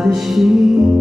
我的心。